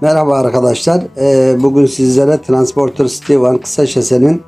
Merhaba arkadaşlar. Ee, bugün sizlere Transporter Steven kısa şasenin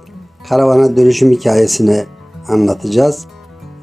karavana dönüşüm hikayesini anlatacağız.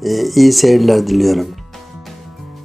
Ee, iyi seyirler diliyorum.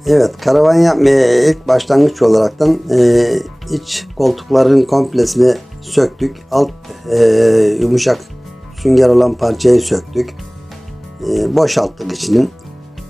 Evet, karavan yapmaya ilk başlangıç olaraktan e, iç koltukların komplesini söktük. Alt e, yumuşak sünger olan parçayı söktük. E, boşalttık içinin.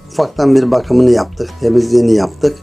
Ufaktan bir bakımını yaptık, temizliğini yaptık.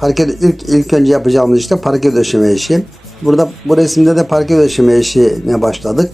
Parke ilk ilk önce yapacağımız işte parke döşeme işi. Burada bu resimde de parke döşeme işine başladık.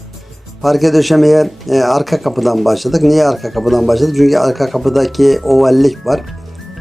Parke döşemeye e, arka kapıdan başladık. Niye arka kapıdan başladık? Çünkü arka kapıdaki ovallik var.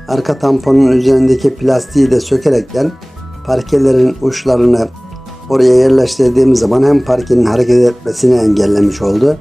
Arka tamponun üzerindeki plastiği de sökerekten parkelerin uçlarını oraya yerleştirdiğimiz zaman hem parkenin hareket etmesini engellemiş oldu.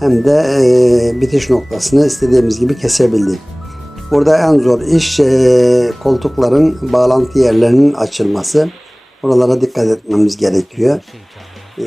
Hem de e, bitiş noktasını istediğimiz gibi kesebildik. Burada en zor iş e, koltukların bağlantı yerlerinin açılması. Oralara dikkat etmemiz gerekiyor. E,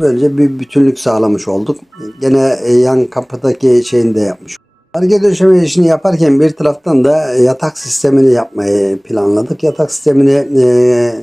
böylece bir bütünlük sağlamış olduk. Gene e, yan kapıdaki şeyini de yapmış. Hareket döşeme işini yaparken bir taraftan da yatak sistemini yapmayı planladık. Yatak sistemini e,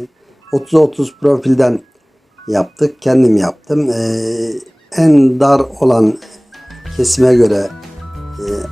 30-30 profilden yaptık. Kendim yaptım. E, en dar olan kesime göre e,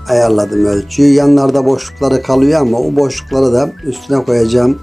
ayarladım ölçüyü. Yanlarda boşlukları kalıyor ama o boşlukları da üstüne koyacağım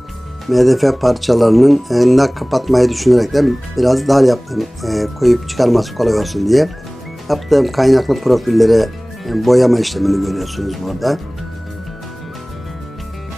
MDF parçalarının e, nak kapatmayı düşünerek de biraz dar yaptım. E, koyup çıkarması kolay olsun diye. Yaptığım kaynaklı profilleri e, boyama işlemini görüyorsunuz burada.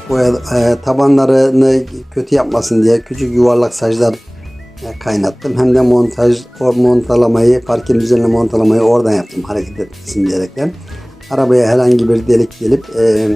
Boya, e, tabanlarını kötü yapmasın diye küçük yuvarlak saclar e, kaynattım. Hem de montaj, montalamayı, parkenin üzerine montalamayı oradan yaptım hareket etmesin diyerekten. Arabaya herhangi bir delik gelip e,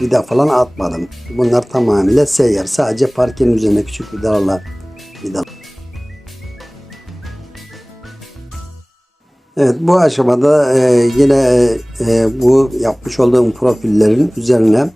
vida falan atmadım. Bunlar tamamıyla seyyar. Sadece parkenin üzerine küçük vidalarla vida. Evet bu aşamada e, yine e, bu yapmış olduğum profillerin üzerine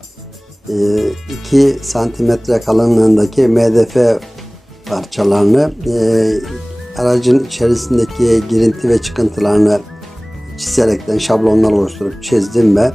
e, 2 santimetre kalınlığındaki MDF parçalarını e, aracın içerisindeki girinti ve çıkıntılarını çizerekten şablonlar oluşturup çizdim ve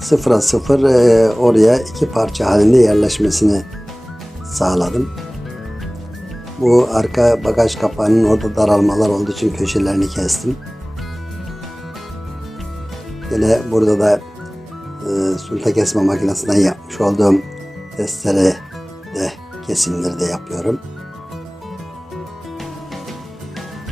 sıfıra sıfır e, oraya iki parça halinde yerleşmesini sağladım. Bu arka bagaj kapağının orada daralmalar olduğu için köşelerini kestim. Yine burada da e, sunta kesme makinesinden yapmış olduğum testere de kesimleri de yapıyorum.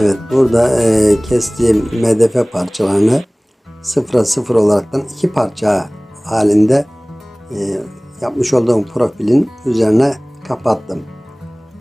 Evet burada e, kestiğim MDF parçalarını sıfıra sıfır olaraktan iki parça halinde e, yapmış olduğum profilin üzerine kapattım.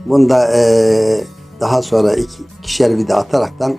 Bunda e, daha sonra iki, ikişer vida ataraktan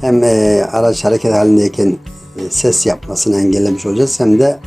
hem e, araç hareket halindeyken e, ses yapmasını engellemiş olacağız hem de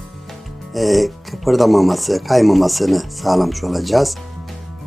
e, kıpırdamaması, kaymamasını sağlamış olacağız.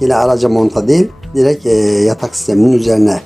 Yine araca monta değil, direkt e, yatak sisteminin üzerine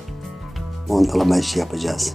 montalama işi yapacağız.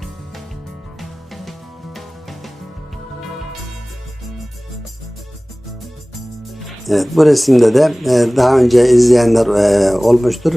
Evet, bu resimde de e, daha önce izleyenler e, olmuştur.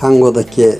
Kango'daki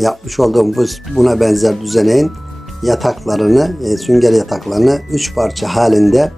yapmış olduğum bu, buna benzer düzeneğin yataklarını, e, sünger yataklarını üç parça halinde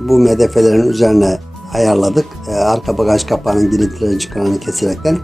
bu medefelerin üzerine ayarladık. Arka bagaj kapağının girintilerini çıkaranı keserekten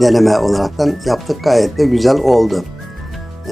deneme olaraktan yaptık. Gayet de güzel oldu.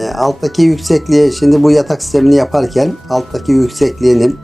E, alttaki yüksekliği şimdi bu yatak sistemini yaparken alttaki yüksekliğinin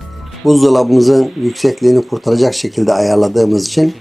buzdolabımızın yüksekliğini kurtaracak şekilde ayarladığımız için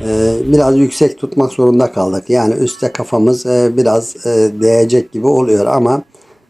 e, biraz yüksek tutmak zorunda kaldık. Yani üstte kafamız e, biraz e, değecek gibi oluyor ama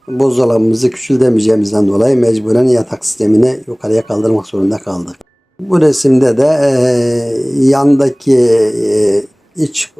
buzdolabımızı küçültemeyeceğimizden dolayı mecburen yatak sistemini yukarıya kaldırmak zorunda kaldık. Bu resimde de e, yandaki e, iç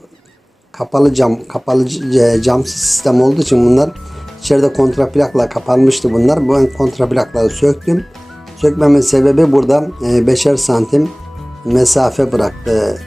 kapalı cam kapalı c- cam sistem olduğu için bunlar içeride kontraplakla kapanmıştı bunlar. Bu kontraplakları söktüm. Sökmemin sebebi burada e, beşer santim mesafe bıraktı.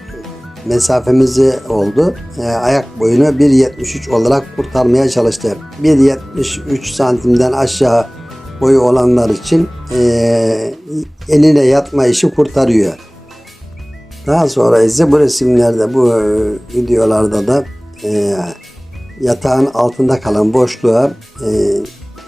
Mesafemizi oldu. E, ayak boyunu 1.73 olarak kurtarmaya çalıştı. 1.73 santimden aşağı boyu olanlar için e, eline yatma işi kurtarıyor. Daha sonra ise bu resimlerde, bu e, videolarda da e, yatağın altında kalan boşluğa e,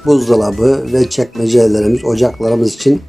buzdolabı ve çekmecelerimiz, ocaklarımız için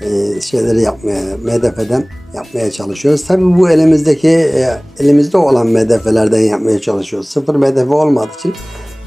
e, şeyleri yapmaya, MDF'den yapmaya çalışıyoruz. Tabii bu elimizdeki e, elimizde olan MDF'lerden yapmaya çalışıyoruz. Sıfır MDF olmadığı için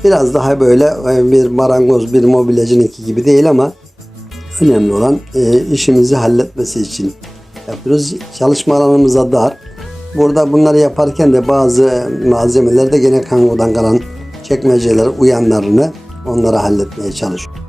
biraz daha böyle e, bir marangoz, bir mobilyacınınki gibi değil ama önemli olan e, işimizi halletmesi için yapıyoruz. Çalışma alanımıza dar. Burada bunları yaparken de bazı malzemeleri de gene kangodan kalan çekmeceler uyanlarını onları halletmeye çalışıyoruz.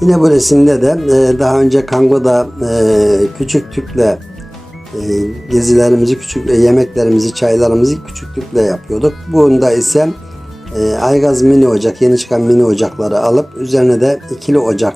Yine bu resimde de e, daha önce Kango'da e, küçük tüple e, gezilerimizi, küçük yemeklerimizi, çaylarımızı küçük tüple yapıyorduk. Bunda ise Aygaz mini ocak, yeni çıkan mini ocakları alıp üzerine de ikili ocak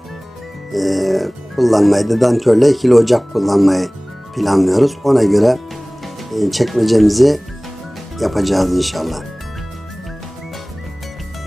e, kullanmayı, dedantörle ikili ocak kullanmayı planlıyoruz. Ona göre e, çekmecemizi yapacağız inşallah.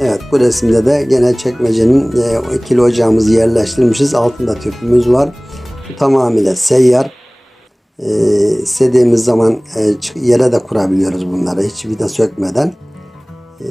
Evet bu resimde de gene çekmecenin e, ikili ocağımızı yerleştirmişiz. Altında tüpümüz var. Bu tamamıyla seyyar. E, istediğimiz zaman e, yere de kurabiliyoruz bunları hiç vida sökmeden. E,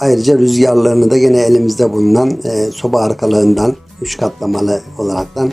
ayrıca rüzgarlarını da gene elimizde bulunan e, soba arkalarından 3 katlamalı olaraktan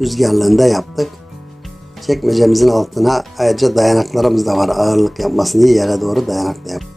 rüzgarlığında yaptık. Çekmecemizin altına ayrıca dayanaklarımız da var. Ağırlık yapmasın diye yere doğru dayanakla yaptık.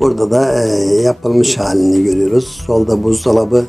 Burada da e, yapılmış halini görüyoruz. Solda buzdolabı,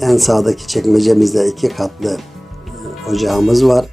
en sağdaki çekmecemizde iki katlı e, ocağımız var.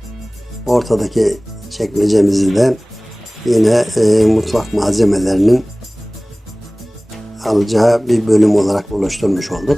Ortadaki çekmecemizi de yine e, mutfak malzemelerinin alacağı bir bölüm olarak oluşturmuş olduk.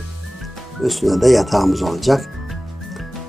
Üstüne de yatağımız olacak.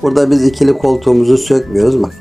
Burada biz ikili koltuğumuzu sökmüyoruz. Bak.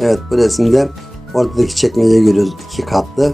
Evet bu resimde ortadaki çekmeceyi görüyoruz. iki katlı.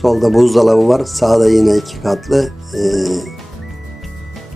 Solda buzdolabı var. Sağda yine iki katlı eee,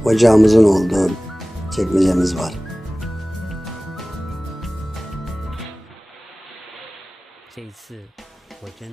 ocağımızın olduğu çekmecemiz var.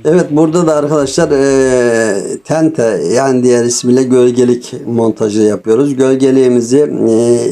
Evet burada da arkadaşlar eee, tente yani diğer ismiyle gölgelik montajı yapıyoruz. Gölgeliğimizi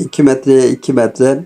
2 metreye 2 metre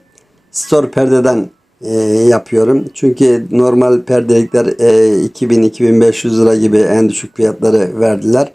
store perdeden eee, yapıyorum. Çünkü normal perdelikler eee, 2000-2500 lira gibi en düşük fiyatları verdiler.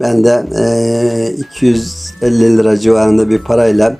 Ben de eee, 250 lira civarında bir parayla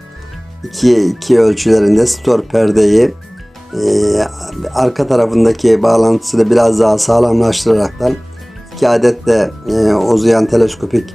iki, iki ölçülerinde store perdeyi ee, arka tarafındaki bağlantısını biraz daha sağlamlaştıraraktan iki adet de e, uzayan teleskopik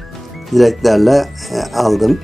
direklerle e, aldım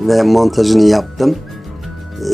ve montajını yaptım. Ee,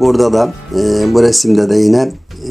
burada da e, bu resimde de yine e,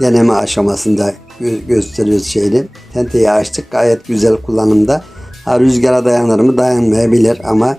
deneme aşamasında gö- gösteriyoruz şeyini. Tenteyi açtık gayet güzel kullanımda. Ha, rüzgara dayanır mı? Dayanmayabilir ama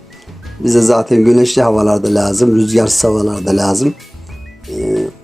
bize zaten güneşli havalarda lazım, rüzgarsız havalarda lazım.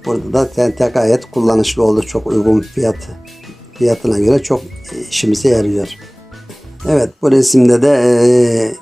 Burada da tente gayet kullanışlı oldu. Çok uygun fiyat fiyatına göre çok işimize yarıyor. Evet bu resimde de eee,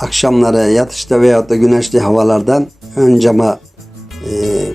akşamları yatışta veyahut da güneşli havalarda ön cama eee,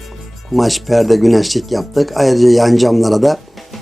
kumaş perde güneşlik yaptık. Ayrıca yan camlara da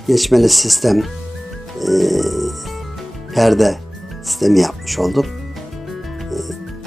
geçmeli sistem eee, perde sistemi yapmış olduk.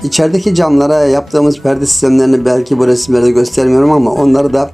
İçerideki camlara yaptığımız perde sistemlerini belki bu resimlerde göstermiyorum ama onları da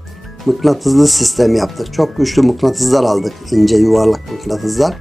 mıknatıslı sistem yaptık. Çok güçlü mıknatıslar aldık. ince yuvarlak mıknatıslar.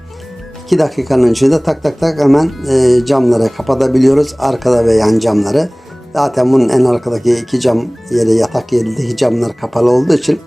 2 dakikanın içinde tak tak tak hemen e, camları kapatabiliyoruz. Arkada ve yan camları. Zaten bunun en arkadaki iki cam yeri yatak yerindeki camlar kapalı olduğu için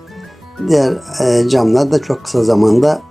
diğer e, camlar da çok kısa zamanda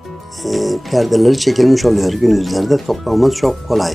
e, perdeleri çekilmiş oluyor. Gündüzlerde toplamamız çok kolay.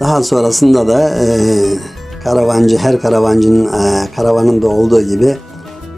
Daha sonrasında da e, karavancı her karavancının e, karavanında olduğu gibi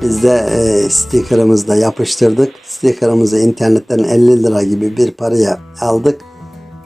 biz de e, stikerimizi de yapıştırdık. Stikerimizi internetten 50 lira gibi bir paraya aldık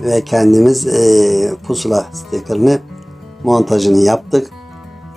ve kendimiz e, pusula stikerini montajını yaptık.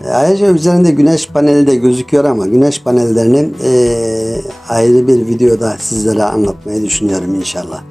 E, ayrıca üzerinde güneş paneli de gözüküyor ama güneş panellerini e, ayrı bir videoda sizlere anlatmayı düşünüyorum inşallah.